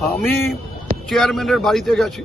আমি চেয়ারম্যানের বাড়িতে গেছি।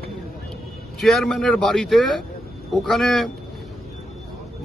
চেয়ারম্যানের বাড়িতে ওখানে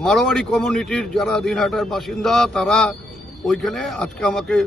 মারোয়ারি কমিউনিটির যারা দিনহাটার বাসিন্দা, তারা ওইখানে আজকে আমাকে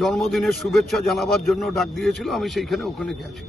জন্মদিনের শুভেচ্ছা জানাবার জন্য ডাক দিয়েছিল, আমি সেইখানে ওখানে গেছি।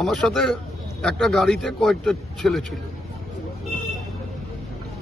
আমার সাথে একটা গাড়িতে কয়েকটা ছেলে ছিল।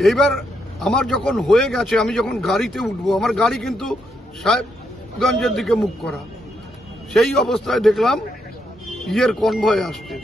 এইবার আমার যখন হয়ে গেছে, আমি যখন গাড়িতে উঠবো, আমার গাড়ি কিন্তু সাহেবগঞ্জের দিকে মুখ করা। সেই অবস্থায় দেখলাম ইয়ের কনভয় আসছে।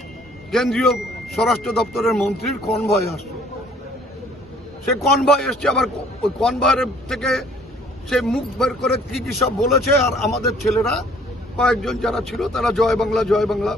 কেন্দ্রীয় স্বরাষ্ট্র দপ্তরের মন্ত্রীর কনভয় আসছে। সে কনভয় এসছে, আবার ওই কনভয়ের থেকে সে মুখ বের করে কি কি সব বলেছে, আর আমাদের ছেলেরা কয়েকজন যারা ছিল তারা জয় বাংলা জয় বাংলা।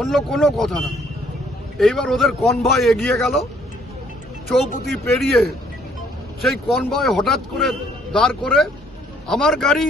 অন্য কোনো কথা না। এইবার ওদের কনভয় এগিয়ে গেল। চৌপতি পেরিয়ে সেই কনভয় হঠাৎ করে দাঁড় করে, আমার গাড়ি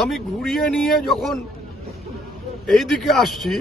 আমি ঘুরিয়ে নিয়ে যখন এই দিকে আসছি,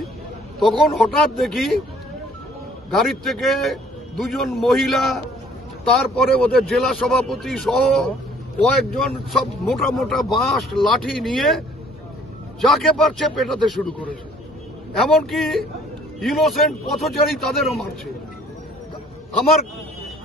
তখন হঠাৎ দেখি গাড়ির থেকে দুজন মহিলা, তারপরে ওদের জেলা সভাপতি সহ কয়েকজন সব মোটা মোটা বাঁশ, লাঠি নিয়ে যাকে পারছে পেটাতে শুরু করেছে। এমনকি ইনোসেন্ট পথচারী তাদেরও মারছে। আমার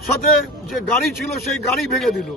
সাথে যে গাড়ি ছিল, সেই গাড়ি ভেঙে দিল।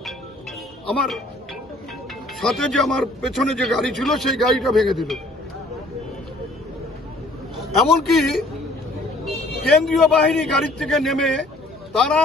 আমার সাথে যে আমার পেছনে যে গাড়ি ছিল, সেই গাড়িটা ভেঙে দিল। এমনকি কেন্দ্রীয় বাহিনী গাড়ির থেকে নেমে তারা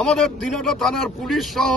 আমাদের দিনটা থানার পুলিশ সহ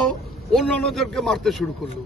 অন্যান্যদেরকে মারতে শুরু করল।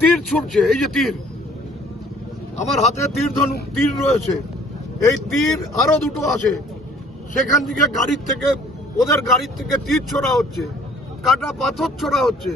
তীর ছুটছে, এই যে তীর। আমার হাতে তীর তীর রয়েছে। এই তীর আরও দুটো আছে সেখান থেকে গাড়ির থেকে, ওদের গাড়ির থেকে তীর ছোড়া হচ্ছে, কাটা পাথর ছোড়া হচ্ছে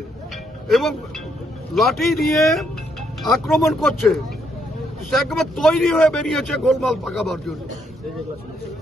এবং লাঠি নিয়ে আক্রমণ করছে। সে একেবারে তৈরি হয়ে বেরিয়েছে গোলমাল পাকাবার জন্য।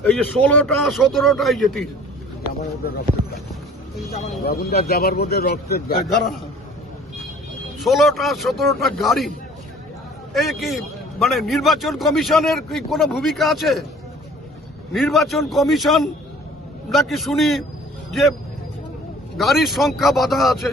এই যে ষোলোটা সতেরোটা এই যে তীর। বাবুনদার যাবার মধ্যে রক্তের না ষোলোটা সতেরোটা গাড়ি। এই কি মানে নির্বাচন কমিশনের কি কোনো ভূমিকা আছে? নির্বাচন কমিশন নাকি শুনি যে গাড়ির সংখ্যা বাধা আছে?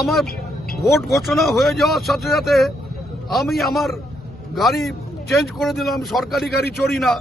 আমার ভোট ঘোষণা হয়ে যাওয়ার সাথে সাথে আমি আমার গাড়ি চেঞ্জ করে দিলাম, সরকারি গাড়ি চড়ি না।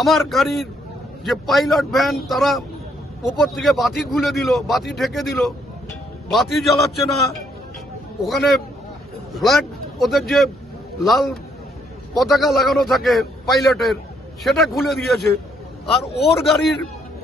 আমার গাড়ির যে পাইলট ভ্যান, তারা উপর থেকে বাতি খুলে দিল, বাতি ঢেকে দিল, বাতি জ্বালাচ্ছে না। ওখানে ফ্ল্যাগ, ওদের যে লাল পতাকা লাগানো থাকে পাইলটের, সেটা খুলে দিয়েছে। আর ওর গাড়ির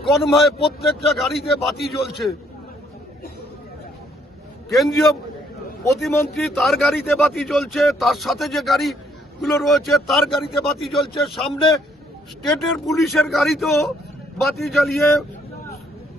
কনভয়ে প্রত্যেকটা গাড়িতে বাতি জ্বলছে। কেন্দ্রীয় প্রতিমন্ত্রী তার গাড়িতে বাতি জ্বলছে, তার সাথে যে গাড়িগুলো রয়েছে, তার গাড়িতে বাতি জ্বলছে। সামনে স্টেটের পুলিশের গাড়িতেও বাতি জ্বালিয়ে,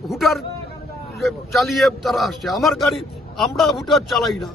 হুটার চালিয়ে তারা আসছে। আমার গাড়ি, আমরা হুটার চালাই না।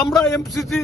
আমরা এমসিসি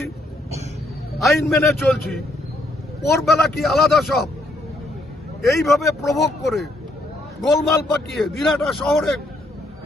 আইন মেনে চলছি। ওর বেলা কি আলাদা সব? এইভাবে প্রভোগ করে গোলমাল পাকিয়ে দিনাটা শহরে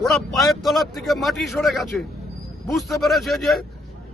ওরা পায়ের তলার থেকে মাটি সরে গেছে। বুঝতে পেরেছে যে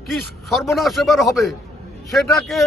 কি সর্বনাশ এবার হবে। সেটাকে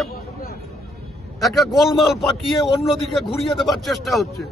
একটা গোলমাল পাকিয়ে অন্যদিকে ঘুরিয়ে দেবার চেষ্টা হচ্ছে।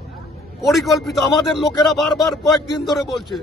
পরিকল্পিত আমাদের লোকেরা বারবার কয়েকদিন ধরে বলছে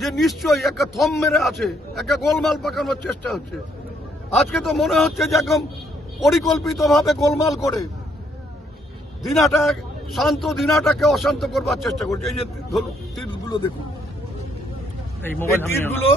যে নিশ্চয়ই একটা থম মেরে আছে একটা গোলমাল পাকানোর চেষ্টা হচ্ছে। আজকে তো মনে হচ্ছে যে একদম পরিকল্পিতভাবে গোলমাল করে দিনাটা শান্ত, দিনাটাকে অশান্ত করবার চেষ্টা করছে। এই যে তীরগুলো দেখুন। এই এই তীরগুলো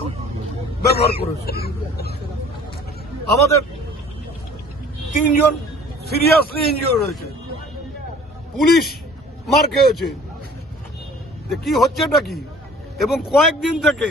ব্যবহার করেছে। আমাদের তিনজন সিরিয়াসলি ইনজিওর হয়েছে। পুলিশ মার খেয়েছে। যে কি হচ্ছেটা কি? এবং কয়েকদিন থেকে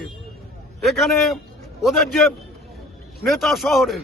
এখানে ওদের যে নেতা শহরে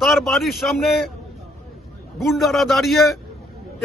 তার বাড়ির সামনে গুন্ডারা দাঁড়িয়ে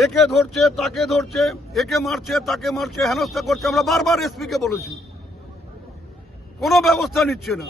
একে ধরছে তাকে ধরছে একে মারছে তাকে মারছে হেনস্থা করছে। আমরা বারবার এসপিকে বলেছি। কোনো ব্যবস্থা নিচ্ছে না।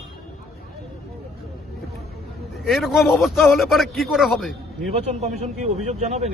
এরকম অবস্থা হলে পরে কি করে হবে? নির্বাচন কমিশন কি অভিযোগ জানাবেন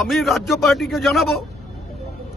আমি রাজ্য পার্টিকে জানাব।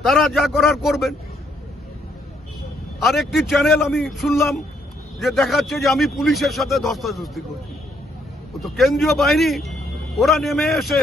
তারা যা করার করবেন। আর একটি চ্যানেল আমি শুনলাম যে দেখাচ্ছে যে আমি পুলিশের সাথে ধস্তাধস্তি করছি। ও তো কেন্দ্রীয় বাহিনী ওরা নেমে এসে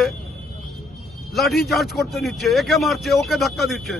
লাঠি চার্জ করতে নিচ্ছে একে মারছে ওকে ধাক্কা দিচ্ছে।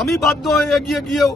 আমি বাধ্য হয়ে এগিয়ে গিয়েও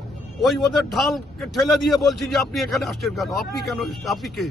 ওই ওদের ঢালকে ঠেলে দিয়ে বলছি যে আপনি এখানে আসছেন কেন? আপনি কেন? আপনি কে?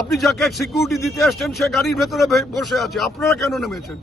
আপনি যাকে সিকিউরিটি দিতে আসছেন সে গাড়ির ভেতরে বসে আছে। আপনারা কেন নেমেছেন?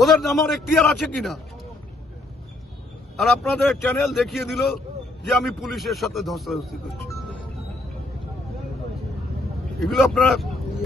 ওদের নামার এখতিয়ার আছে কিনা? আর আপনাদের চ্যানেল দেখিয়ে দিল যে আমি পুলিশের সাথে ধস্তাধস্তি করছি। এগুলো আপনারা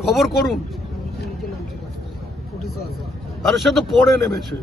খবর করুন। আরে সে তো পরে নেমেছে।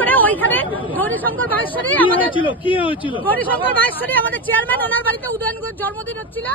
করে ওইখানে গৌরীশঙ্কর মাহেশ্বরী আমাদের কি হয়েছিল? গৌরীশঙ্কর মাহেশ্বরী আমাদের চেয়ারম্যান ওনার বাড়িতে উদয়ন জন্মদিন হচ্ছিল।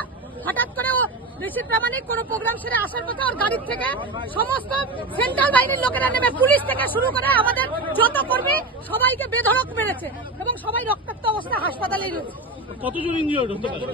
হঠাৎ করে ও ঋষি প্রামাণিক কোনো প্রোগ্রাম সেরে আসার পথে ওর গাড়ির থেকে সমস্ত সেন্ট্রাল বাহিনীর লোকেরা নেমে পুলিশ থেকে শুরু করে আমাদের যত কর্মী সবাইকে বেধড়ক মেরেছে এবং সবাই রক্তাক্ত অবস্থায় হাসপাতালেই রয়েছে। কতজন ইঞ্জিওর্ড হতে পারে?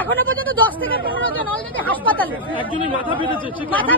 এখনও পর্যন্ত দশ থেকে পনেরো জন অলরেডি হাসপাতালে। একজনের মাথা ফেটেছে মাথা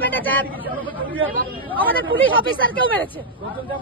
এবং আমাদের পুলিশ অফিসারকেও মেরেছে।